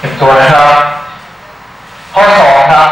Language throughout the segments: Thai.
เก็บตัวนะครับ ข้อสองครับ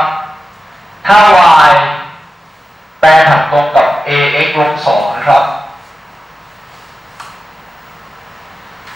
ถ้า y แปรผันตรงกับ ax ลบสองนะครับ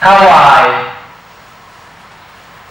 ถ้า y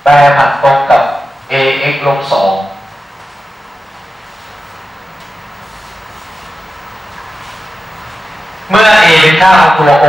แปรผันตรงกับ ax ลบสองเมื่อ a เป็นค่าของตัว o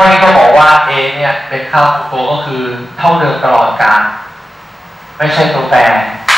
ข้อนี้ก็บอกว่า a เนี่ยเป็นค่าของตัวก็คือเท่าเดิมตลอดกาลไม่ใช่ตัวแปร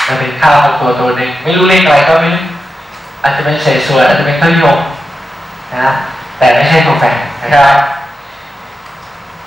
มันเป็นค่าของตัวตัวหนึ่งไม่รู้เลขอะไรก็ไม่รู้อาจจะเป็นเศษส่วนอาจจะเป็นเครื่องยนต์นะแต่ไม่ใช่ตัวแปรนะครับ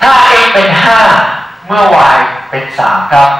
ถ้า x เป็น 5 เมื่อ y เป็น 3 ครับ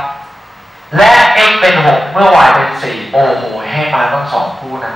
และ x เป็น 6 เมื่อ y เป็น 4 โอ้โห ให้มาต้องสองคู่นะ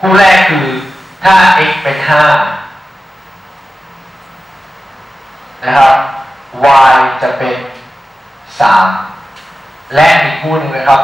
คู่แรกคือถ้า x เป็น 5 นะครับ y จะเป็น 3 และอีกคู่หนึ่งนะครับ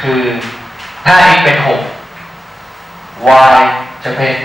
คือถ้า x เป็น 6 y จะเป็น 4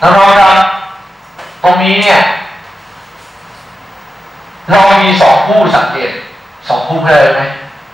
น้องๆครับ ตรงนี้เนี่ย เรามีสองคู่สังเกตสองคู่เพลินไหม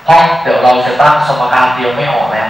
เพราะเดี๋ยวเราจะตั้งสมการเดียวไม่ออกแล้ว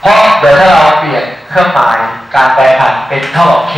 เพราะเดี๋ยวถ้าเราเปลี่ยนเครื่องหมายการแปรผันเป็นเท่ากับ k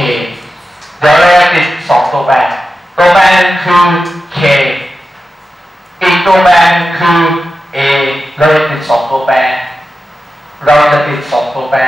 เดี๋ยวเราจะติดสองตัวแปรตัวแปรหนึงคือ k อีกตัวแปรหนึงคือ a เราจะติดสองตัวแปร เราจะติดสองตัวแปร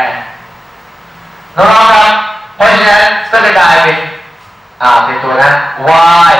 น้องๆครับ เพราะฉะนั้นก็จะกลายเป็น อ่า เป็นตัวนั้น y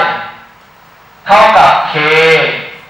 เท่ากับ k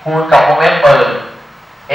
คูณกับวงเล็บเปิด a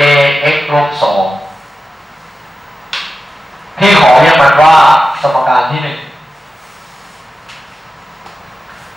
x ลบสองที่ขอเรียกมันว่าสมการที่หนึ่ง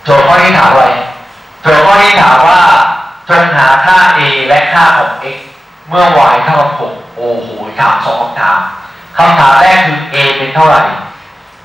โจทย์ข้อนี้ถามอะไรโจทย์ข้อนี้ถามว่าจงหาค่า a และค่าของ x เมื่อ y เท่ากับ6โอ้โหถามสองคำถามคำถามแรกคือ a เป็นเท่าไหร่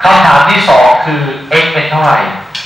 คำถามที่สองคือ x เป็นเท่าไหร่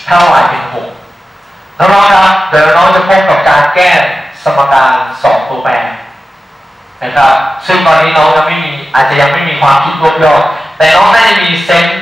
ถ้า y เป็น6น้องๆครับเดี๋ยวน้องจะพบกับการแก้สมการสองตัวแปรนะครับซึ่งตอนนี้น้องยังไม่มีอาจจะยังไม่มีความคิดรวบยอดแต่น้องน่าจะมีเซนส์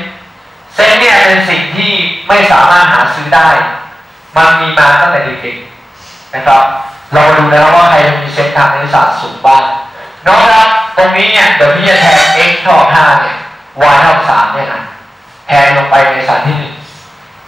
เซนเนี่ยเป็นสิ่งที่ไม่สามารถหาซื้อได้ มันมีมาตั้งแต่เด็กๆนะครับ เรามาดูนะครับว่าใครมีเซนทางคณิตศาสตร์สูงบ้างน้องครับตรงนี้เนี่ยเดี๋ยวพี่จะแทน x เท่ากับ5เนี่ย y เท่ากับ3เนี่ยนะแทนลงไปในสารที่หนึ่ง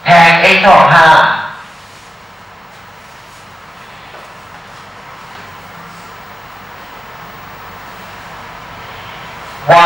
แทน x เท่ากับ5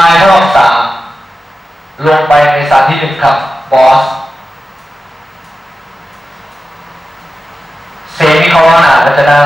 y เท่ากับ ลงไปในสารที่หนึ่งครับบอสเซมิคอลอนอ่านแล้วจะได้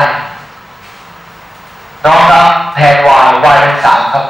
น้องครับแทน y y เป็นสามครับ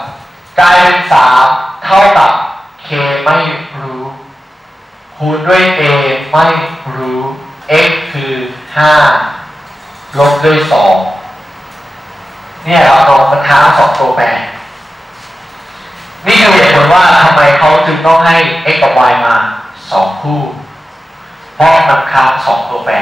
กลายเป็นสามเท่ากับ k ไม่รู้คูณด้วย a ไม่รู้ x คือห้าลบด้วยสองเนี่ยครับน้องมันค้าสองตัวแปร นี่คือเหตุผลว่าทำไมเขาจึงต้องให้ x กับ y มาสองคู่ เพราะมันค้างสองตัวแปร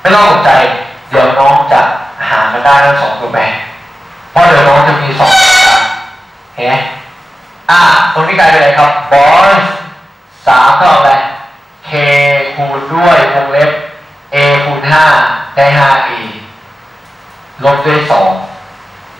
ไม่ต้องสนใจ เดี๋ยวน้องจะหากันได้ทั้งสองตัวแปร เพราะเดี๋ยวน้องจะมีสองตัวแปรเห็นไหมอะตรงนี้กลายเป็นอะไรครับบอสสามเท่ากับอะไร k คูณด้วยวงเล็บ a คูณห้าได้ห้า a ลบด้วยสอง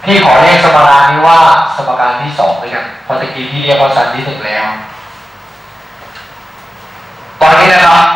พี่ขอเรียกสมการนี้ว่าสมการที่สองด้วยกันพราะตะกี้พี่เรียกว่าสันที่หนึ่งแล้ว ตอนนี้นะครับ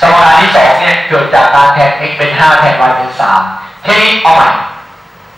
สมการที่สองเนี่ยเกิดจากการแทน x เป็นห้าแทน y เป็นสามทีนี้เอาใหม่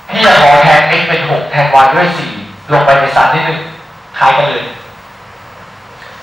พี่จะขอแทน x เป็นหกแทน y ด้วยสี่ลงไปในสันที่หนึ่งคล้ายกันเลย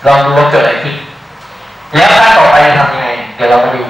ลองดูว่าเกิดอะไรขึ้น แล้วขั้นต่อไปจะทำยังไง เดี๋ยวเรามาดู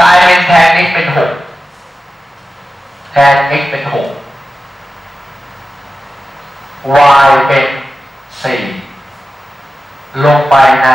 กลายเป็นแทน x เป็นหก แทน x เป็นหก y เป็นสี่ลงไปใน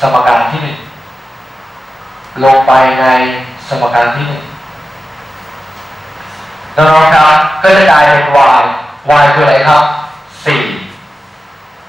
สมการที่หนึ่งลงไปในสมการที่หนึ่งน้องๆครับก็จะกลายเป็น y y คืออะไรครับสี่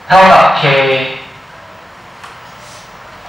เท่ากับ k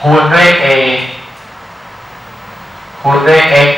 คูณด้วย a คูณด้วย x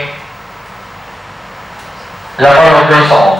บด้วยสอง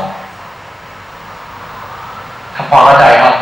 ทำความเข้าใจครับ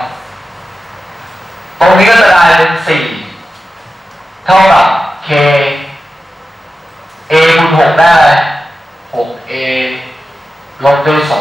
ตรงนี้ก็จะกลายเป็นสี่เท่ากับ k a คูณหกได้อะไร 6a ลบด้วย2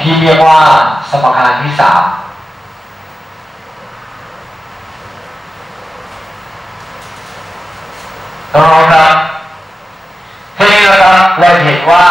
ที่เรียกว่าสมการที่3น้องครับ ทีนี้นะครับเราเห็นว่า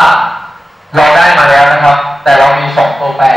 เราได้มาแล้วนะครับ แต่เรามีสองตัวแปร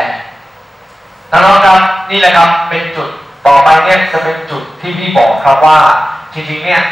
น้องๆครับนี่แหละครับเป็นจุดต่อไปเนี่ยจะเป็นจุดที่พี่บอกครับว่าจริงๆเนี่ย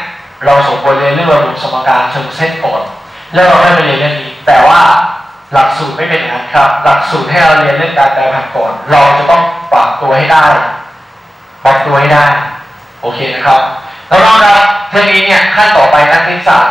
เราสมควรเรียนเรื่องระบบสมการเชิงเส้นก่อนแล้วเราได้ไปเรียนเรื่องนี้ แต่ว่าหลักสูตรไม่เป็นอย่างนั้นครับ หลักสูตรให้เราเรียนเรื่องการแปลผันก่อน เราจะต้องปรับตัวให้ได้ปรับตัวให้ได้ โอเคนะครับ แล้วน้องครับเทอมนี้เนี่ยขั้นต่อไปนักวิทยาศาส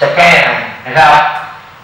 จะแก้ไงนะครับ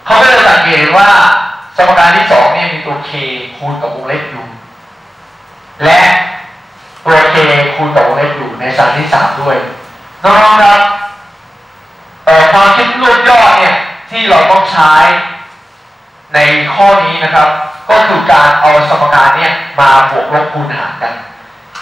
เขาก็เลยสังเกตว่าสมการที่สองนี่มีตัว k คูณกับวงเล็บอยู่ และตัว k คูณกับวงเล็บอยู่ในสถานที่สามด้วยน้องๆครับเอ่อความคิดรวบยอดเนี่ยที่เราต้องใช้ในข้อนี้นะครับ ก็คือการเอาสมการเนี่ยมาบวกลบคูณหารกัน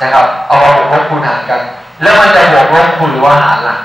นะครับ เอามาบวกลบคูณหารกัน แล้วมันจะบวกลบคูณหรือว่าหารล่ะ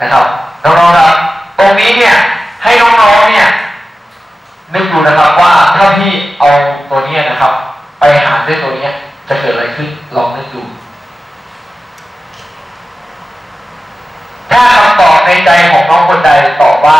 นะครับน้องๆครับ ตรงนี้เนี่ยให้น้องๆเนี่ยนึกดูนะครับว่าถ้าพี่เอาตัวเนี้ยนะครับ ไปหารด้วยตัวเนี้ยจะเกิดอะไรขึ้นลองนึกดู ถ้าคำตอบในใจของน้องคนใดตอบว่า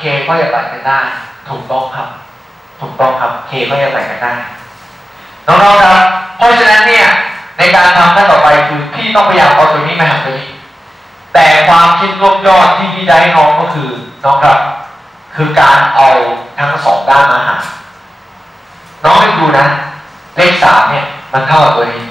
k ก็จะตัดกันได้ถูกต้องครับถูกต้องครับ k ก็จะตัดกันได้น้องๆครับเพราะฉะนั้นเนี่ยในการทำขั้นต่อไปคือพี่ต้องพยายามเอาตัวนี้มาหารตัวนี้ แต่ความคิดรวบยอดที่พี่ได้น้องก็คือน้องครับคือการเอาทั้งสองด้านมาหา น้องไปดูนะ เลขสามเนี่ย มันเท่ากับตัวนี้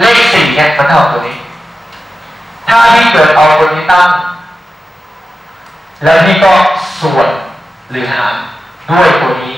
เลขสี่เนี่ยมันเท่ากับตัวนี้ ถ้าพี่เกิดเอาตัวนี้ตั้ง แล้วพี่ก็ส่วนหรือหารด้วยตัวนี้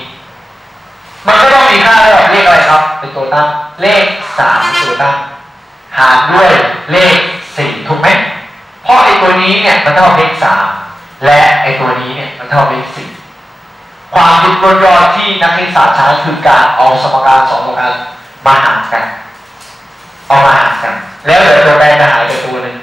มันก็ต้องมีค่าระดับเลขอะไรครับ เป็นตัวตั้ง เลขสามตัวตั้ง หารด้วยเลขสี่ถูกไหม ตัวนี้เนี่ยมันเท่าเลขสามและไอตัวนี้เนี่ยมันเท่าเลขสี่ความคิดรอดที่นักวิทยาศาสตร์ใช้คือการเอาสมการสองสมการมาหารกัน เอามาหารกัน แล้วเหลือตัวแปรจะหายไปตัวหนึ่ง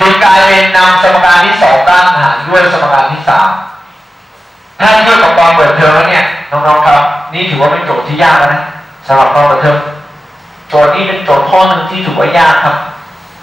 จึงกลายเป็นนำสมการที่สองด้านหารด้วยสมการที่สามถ้าเทียบกับตอนเปิดเทอมแล้วเนี่ยน้องๆครับ นี่ถือว่าเป็นโจทย์ที่ยากนะสำหรับตอนเปิดเทอมโจทย์นี้เป็นโจทย์ข้อหนึ่งที่ถือว่ายากครับ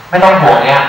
ไม่ต้องห่วงเนี่ย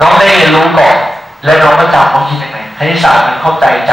น้องได้เรียนรู้ก่อน แล้วน้องก็จำน้องคิดยังไงคณิตศาสตร์มันเข้าใจจ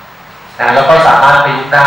ำนะแล้วก็สามารถประยุกต์ได้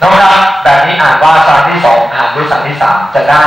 น้องครับแบบนี้อ่านว่าสารที่สองหารด้วยสารที่สามจะได้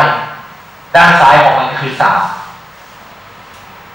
ด้านซ้ายของมันคือสาม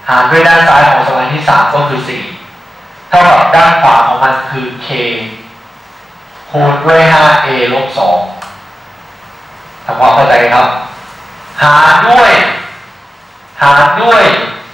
หารด้วยด้านซ้ายของสมการที่สามก็คือสี่เท่ากับด้านขวาของมันคือ k คูณด้วย 5a ลบ2ทำความเข้าใจครับ หารด้วย หารด้วย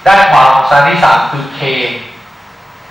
ด้านขวาของสมการที่สามคือ k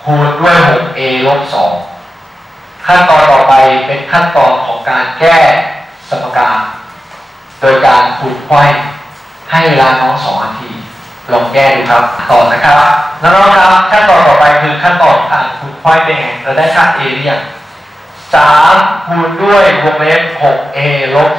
คูณด้วย 6a ลบ2ขั้นตอนต่อไปเป็นขั้นตอนของการแก้สมการ โดยการคูณไขว้ให้เวลาน้องสองนาที ลองแก้ดูครับ ต่อนะครับแล้วน้องครับขั้นตอนต่อไปคือขั้นตอนการคูณไขว้เป็นไงเราได้ค่า a หรือยังสามคูณด้วยวงเล็บ 6a ลบ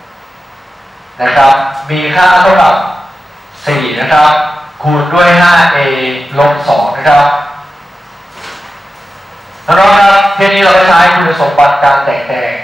2นะครับ มีค่าเท่ากับ4นะครับ คูณด้วย 5a ลบ 2 นะครับน้องๆครับเทปนี้เราใช้คุณสมบัติการแตกแตง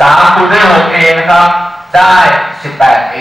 สามคูณด้วย 6a นะครับ ได้ 18a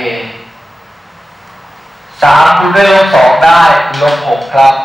สามคูณด้วยลบ 2 ได้ลบ 6 ครับ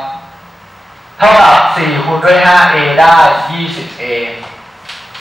เท่ากับ 4 คูณด้วย 5a ได้ 20a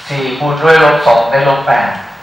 4คูณด้วยลบ 2 ได้ลบ 8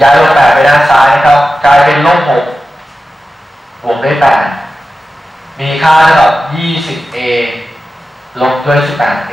ย้ายลบ8ไปด้านซ้ายนะครับ กลายเป็นลบ6บวกด้วย8มีค่าเท่ากับ 20a ลบด้วย 18a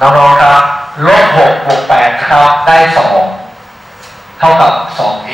น้องๆครับลบ6บวก8นะครับได้2เท่ากับ 2a เอ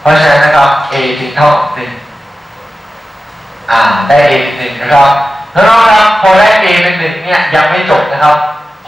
เพราะฉะนั้นนะครับ a จึงเท่ากับ1อ่าได้ a เป็นหนึ่งนะครับแล้วน้องครับพอได้ a เป็นหนึ่งเนี่ยยังไม่จบนะครับ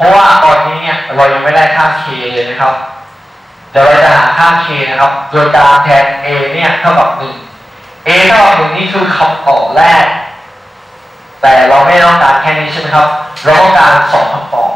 เพราะว่าตอนนี้เนี่ยเรายังไม่ได้ค่า k เลยนะครับเดี๋ยวเราจะหาค่า k นะครับ โดยการแทน a เนี่ยเท่ากับ1 a เท่ากับหนึ่งนี่คือคำตอบแรก แต่เราไม่ต้องการแค่นี้ใช่ไหมครับ เราต้องการสองคำตอบ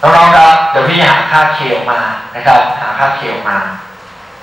น้องๆครับเดี๋ยวพี่หาค่า k ออกมานะครับ หาค่า k ออกมา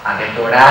อ่านเต็มตัวนะ